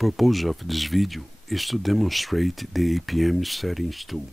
Purpose of this video is to demonstrate the APM settings tool,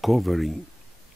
covering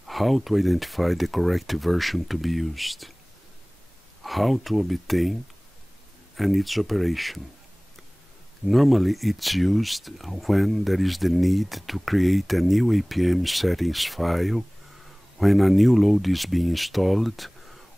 how to identify the correct version to be used, how to obtain and its operation. Normally it's used when there is the need to create a new APM settings file, when a new load is being installed,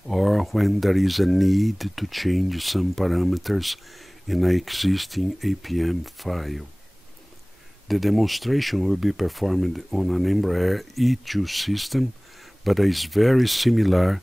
or when there is a need to change some parameters in an existing APM file. The demonstration will be performed on an Embraer E2 system, but is very similar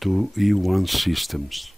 to E1 systems.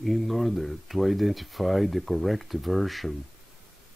In order to identify the correct version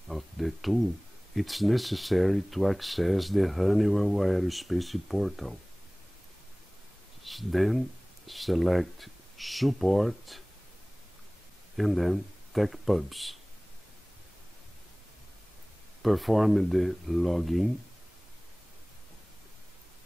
of the tool, it's necessary to access the Honeywell Aerospace portal. Then select Support and then TechPubs. Perform the login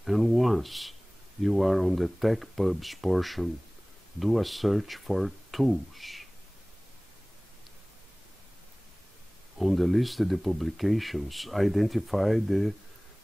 and once you are on the TechPubs portion, do a search for tools. On the list of the publications, identify the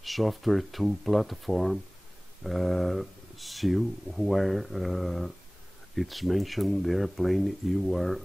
software tool platform uh, SIL where uh, it's mentioned the airplane you are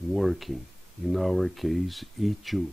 working, in our case E2.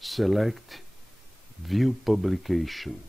Select View Publication.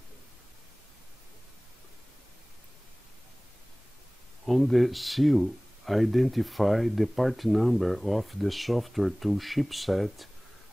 On the SIL, identify the part number of the software tool chipset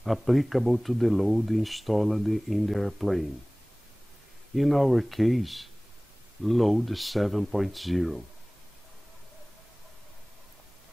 applicable to the load installed in the airplane. In our case, load 7.0.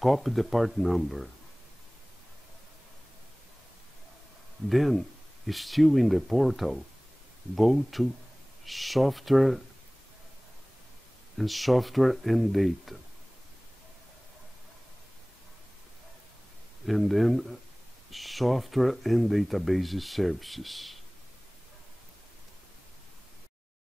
Copy the part number. Then, still in the portal, go to Software and Software and Data. And then Software and Database Services.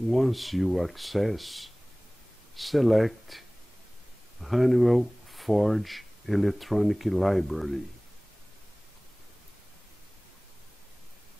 Once you access, select Honeywell Forge Electronic Library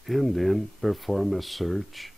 and then perform a search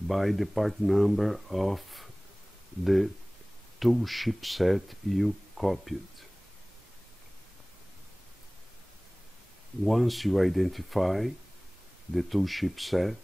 by the part number of the tool chipset you copied. Once you identify the tool chipset,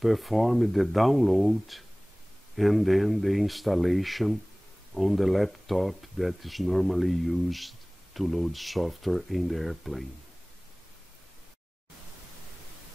perform the download and then the installation on the laptop that is normally used to load software in the airplane.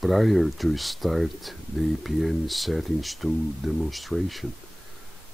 Prior to start the APM settings tool demonstration,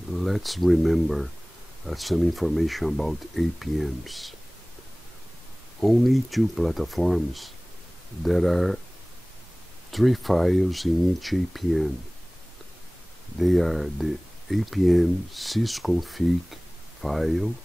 let's remember uh, some information about APMs. On E2 platforms, that are three files in each APM. They are the APM sysconfig file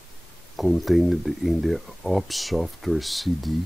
contained in the ops software CD,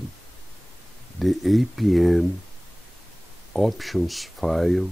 the APM options file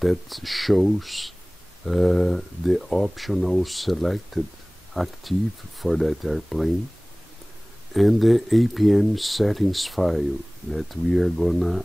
that shows uh, the optional selected active for that airplane and the APM settings file that we are gonna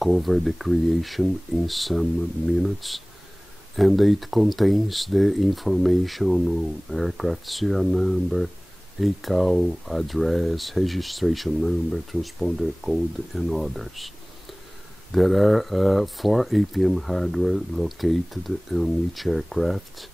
cover the creation in some minutes and it contains the information on aircraft serial number, ACAL address, registration number, transponder code and others. There are uh, four APM hardware located on each aircraft,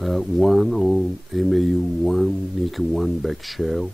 uh, one on MAU-1 NIC-1 back shell,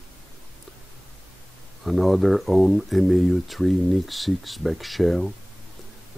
another on MAU-3 NIC-6 back shell,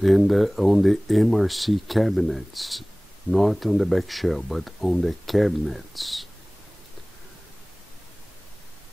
and uh, on the MRC cabinets, not on the back shell, but on the cabinets.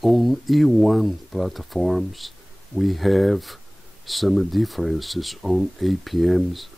On E1 platforms, we have some differences on APM's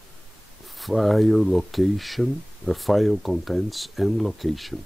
file location, uh, file contents and location.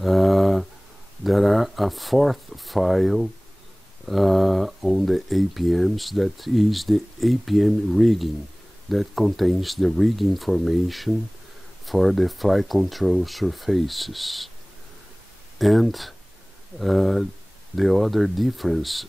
Uh, there are a fourth file uh, on the APMs that is the APM rigging that contains the rig information for the flight control surfaces. And uh, the other difference,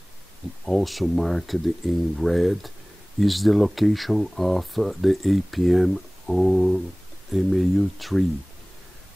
also marked in red, is the location of uh, the APM on MAU3.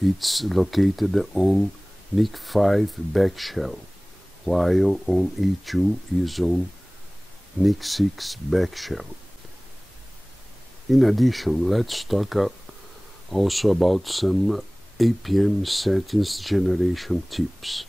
It's located on NIC 5 backshell, while on E2 is on NIC 6 backshell. In addition, let's talk uh, also about some APM settings generation tips.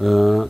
Uh,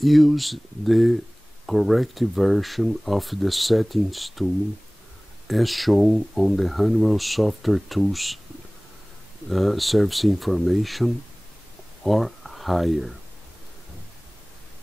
use the correct version of the settings tool as shown on the Honeywell Software Tools uh, service information or higher.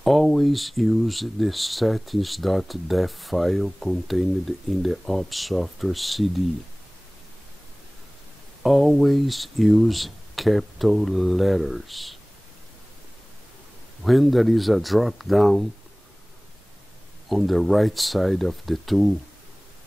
Always use the settings.def file contained in the Ops Software CD. Always use capital letters. When there is a drop down on the right side of the tool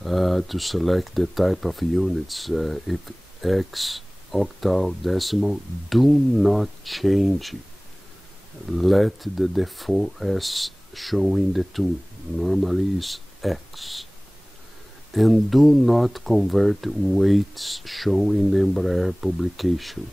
uh, to select the type of units, uh, if X, octal, decimal, do not change let the default as showing the two. Normally is hex. And do not convert weights shown in the Embraer publication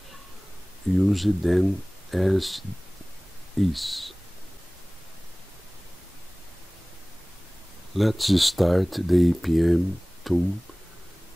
use them as is. Let's start the APM tool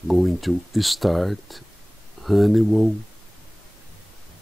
going to start Honeywell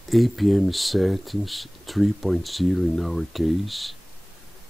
APM settings 3.0 in our case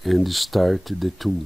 and start the tool.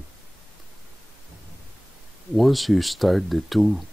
Once you start the tool,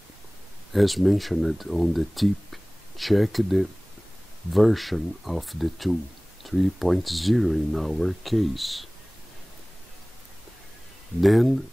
as mentioned on the tip, check the version of the tool, 3.0 in our case. Then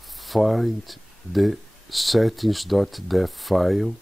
find the settings.def file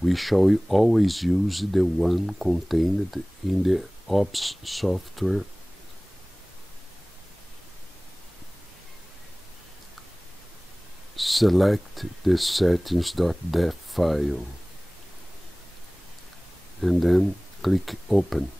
we shall always use the one contained in the ops software. Select the settings.def file and then click open.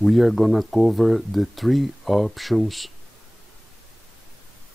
We are gonna cover the three options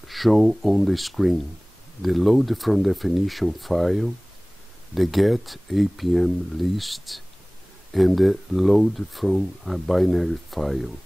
shown on the screen. The load from definition file the get APM list and the load from a binary file.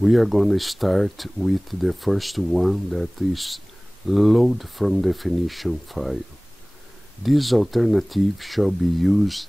We are going to start with the first one that is load from definition file. This alternative shall be used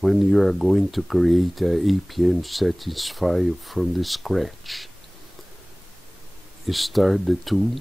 when you are going to create a APM settings file from the scratch. Start the tool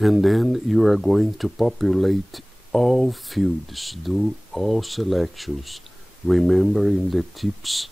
and then you are going to populate all fields, do all selections, remembering the tips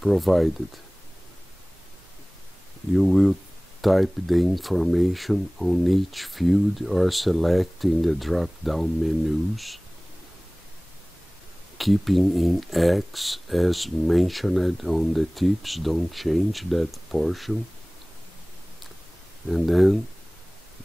provided. You will type the information on each field or select in the drop-down menus, keeping in hex as mentioned on the tips, don't change that portion, and then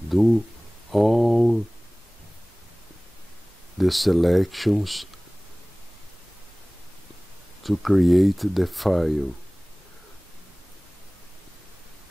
do all the selections to create the file.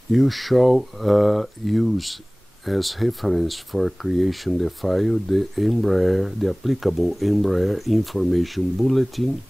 You shall uh, use as reference for creation the file the Embraer, the applicable Embraer information bulletin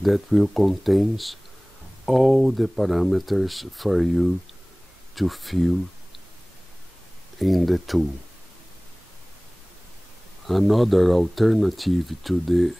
that will contains all the parameters for you to fill in the tool. Another alternative to the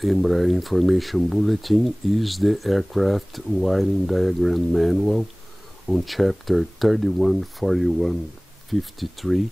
Embraer Information Bulletin is the Aircraft Wiring Diagram Manual on Chapter 314153.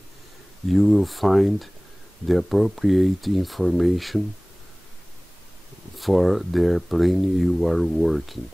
You will find the appropriate information for the airplane you are working.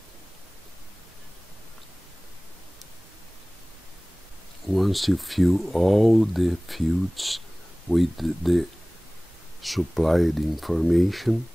Once you fill all the fields with the supplied information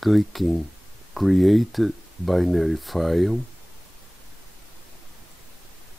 clicking create binary file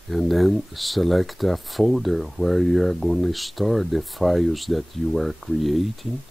and then select a folder where you are going to store the files that you are creating.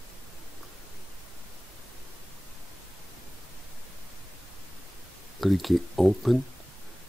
Click open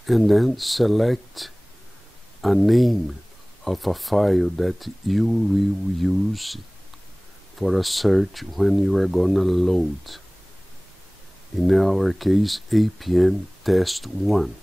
and then select a name of a file that you will use for a search when you are gonna load. In our case APM test 1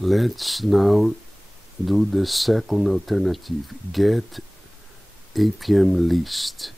let's now do the second alternative. Get APM list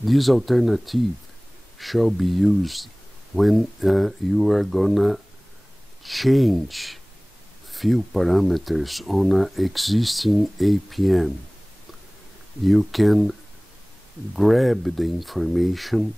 this alternative shall be used when uh, you are gonna change few parameters on an existing APM. You can grab the information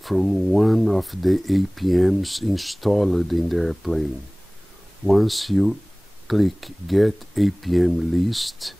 from one of the APMs installed in the airplane. Once you click Get APM List,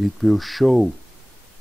it will show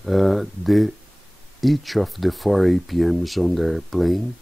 Uh, the each of the four APMs on the airplane.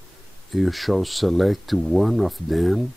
You shall select one of them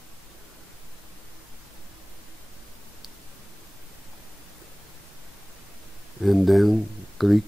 and then click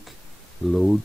load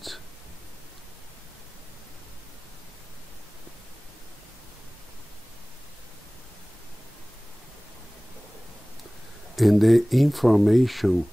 and the information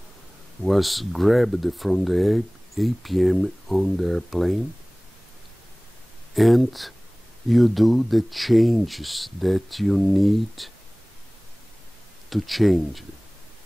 was grabbed from the APM on the airplane. And you do the changes that you need to change.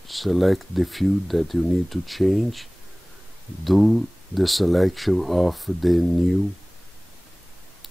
Select the field that you need to change, do the selection of the new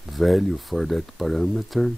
value for that parameter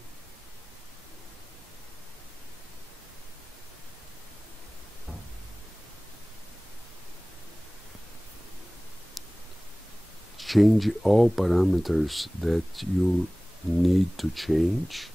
change all parameters that you need to change.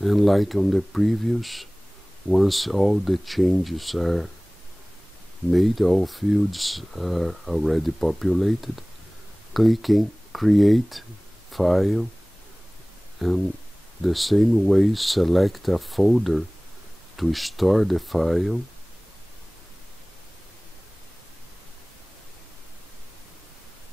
And like on the previous once all the changes are made all fields are already populated clicking create file and the same way select a folder to store the file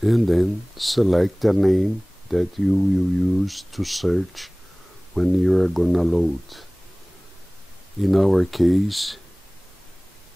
and then select a name that you will use to search when you are gonna load. In our case,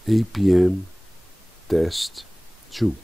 APM test 2.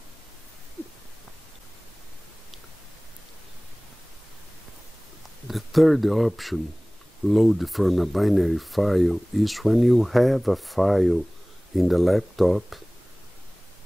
The third option, load from a binary file, is when you have a file in the laptop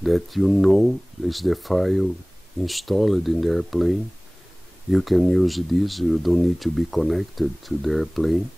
that you know is the file installed in the airplane. You can use this, you don't need to be connected to the airplane.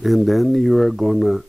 And then you are gonna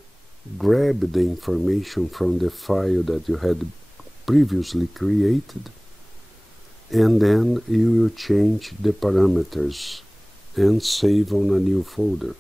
grab the information from the file that you had previously created and then you will change the parameters and save on a new folder.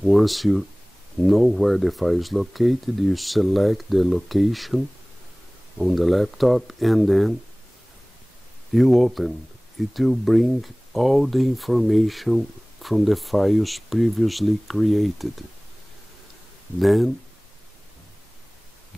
Once you know where the file is located, you select the location on the laptop and then you open. It will bring all the information from the files previously created. Then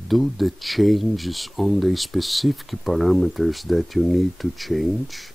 do the changes on the specific parameters that you need to change.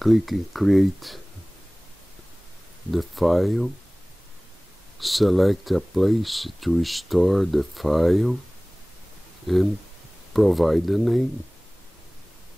Click create the file select a place to store the file and provide the name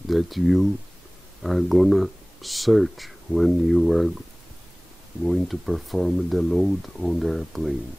that you are gonna search when you are going to perform the load on the airplane.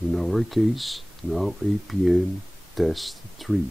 In our case, now APM test 3.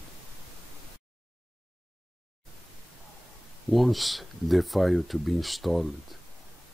Once the file to be installed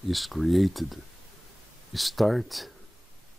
is created, start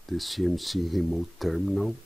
the CMC remote terminal,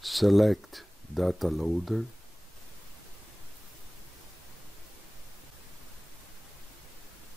select data loader,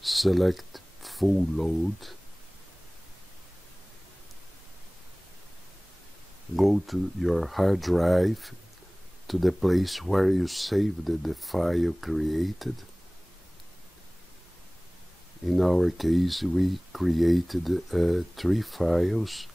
select full load, go to your hard drive to the place where you saved the file created. In our case, we created uh, three files,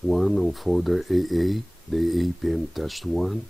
one on folder AA, the APM test 1,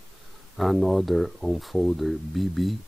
another on folder BB,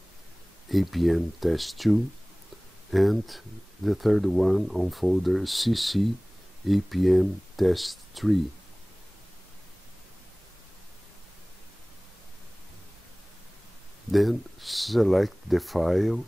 APM test 2, and the third one on folder CC, APM test 3. Then select the file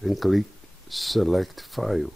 and click Select File.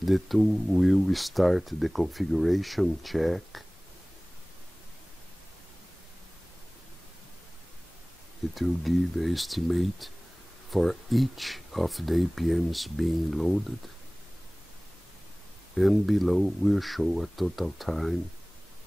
The tool will start the configuration check. It will give an estimate for each of the APMs being loaded and below will show a total time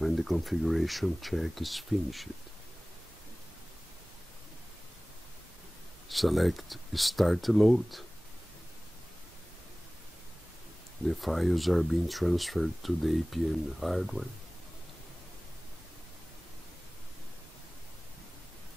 when the configuration check is finished. Select Start Load. The files are being transferred to the APM hardware.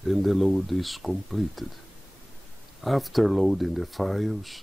And the load is completed. After loading the files,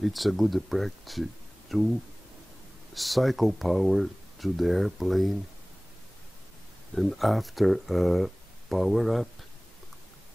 it's a good practice to cycle power to the airplane and after a power up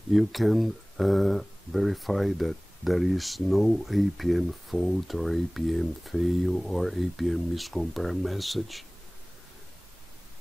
you can uh, verify that there is no APM fault or APM fail or APM miscompare message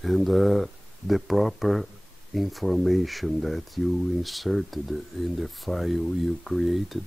and uh, the proper information that you inserted in the file you created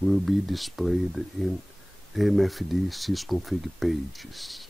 will be displayed in MFD sysconfig pages.